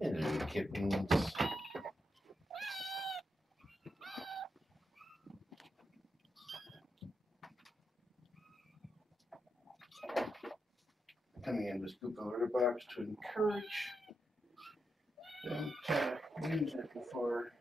Hello, kittens. Coming in with scoop of litter box to encourage them to use it before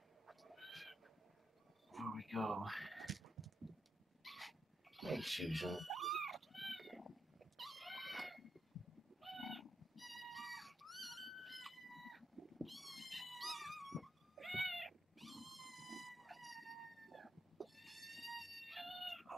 before we go. Thanks, Susan.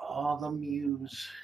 All the muse.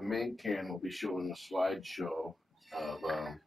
The main can will be showing a slideshow of um,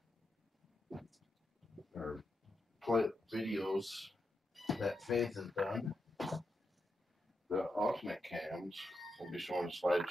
our videos that Faith has done. The alternate cams will be showing a slide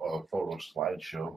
uh, photo slideshow.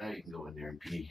now you can go in there and pee.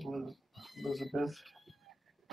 Elizabeth.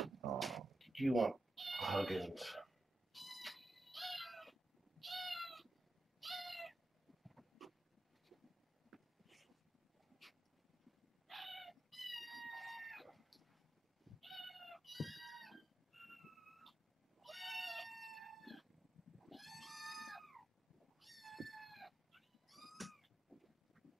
Uh, oh, did you want Huggins?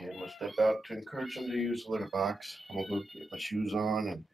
Okay, I'm gonna step out to encourage them to use the litter box. I'm gonna go get my shoes on and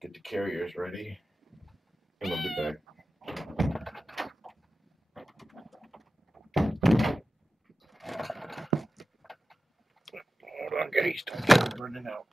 get the carriers ready. And I'll be back. Hold on, guys, don't out.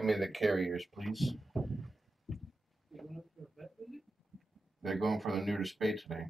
Hand me the carriers, please. They're going for the new to spay today.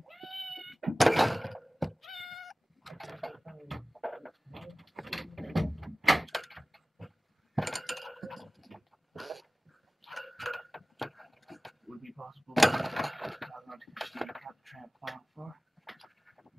Would be possible. to log on to Stevie Cat Tramp file for.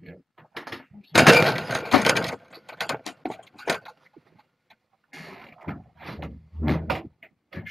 Yep.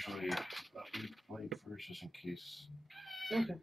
Actually, let me play first just in case. Okay.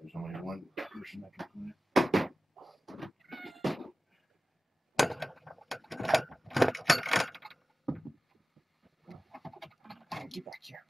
There's only one person that can play. Hey, get back here.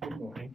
Good morning.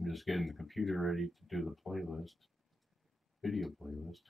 I'm just getting the computer ready to do the playlist, video playlist.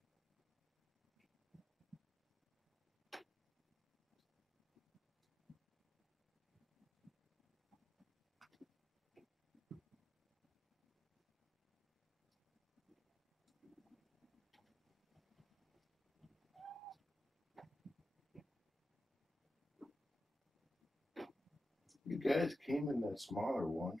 You guys came in that smaller one.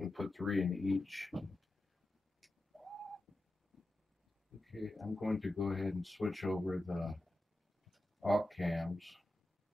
And put three in each. Okay, I'm going to go ahead and switch over the op cams.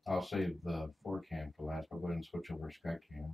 I'll save the four cam for last. I'll go ahead and switch over SkyCam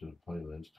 to the playlist.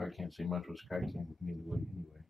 I can't see much with SkyCam either way anyway.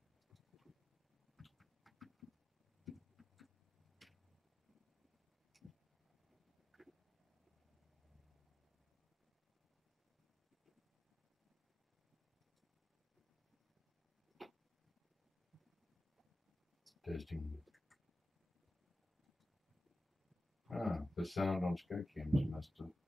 Sound on SkyCam is messed up.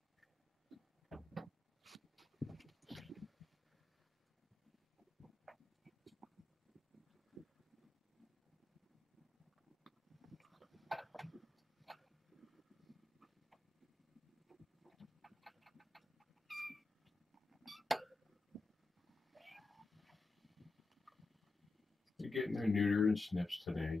You're getting their neuter and snips today.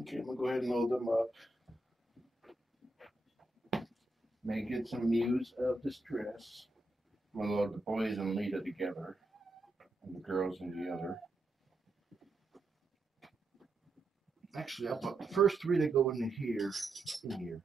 Okay, I'm gonna go ahead and load them up. May get some news of distress. I'm gonna load the boys and Lyta together, and the girls in the other. Actually, I'll put the first three that go into here, in here.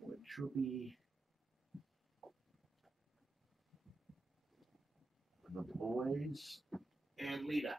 Which will be the boys and Lyta.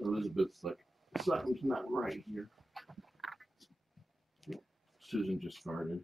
Elizabeth's like, something's not right here. Susan just farted.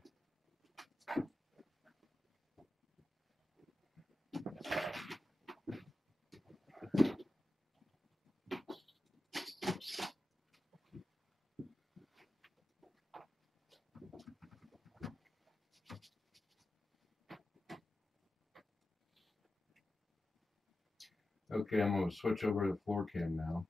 Okay, I'm gonna switch over to the floor cam now.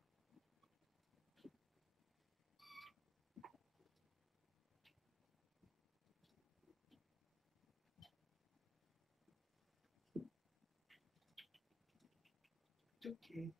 Okay.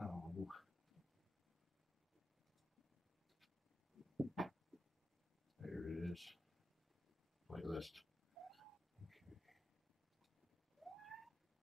Oh. There it is. Playlist. Okay.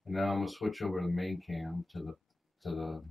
And now I'm gonna switch over to the main cam to the to the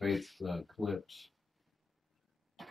Faith uh, clips.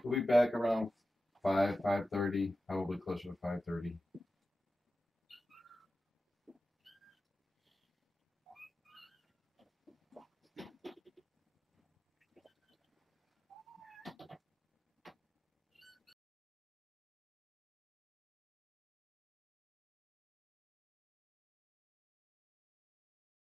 We'll be back around five, five thirty, probably closer to five thirty.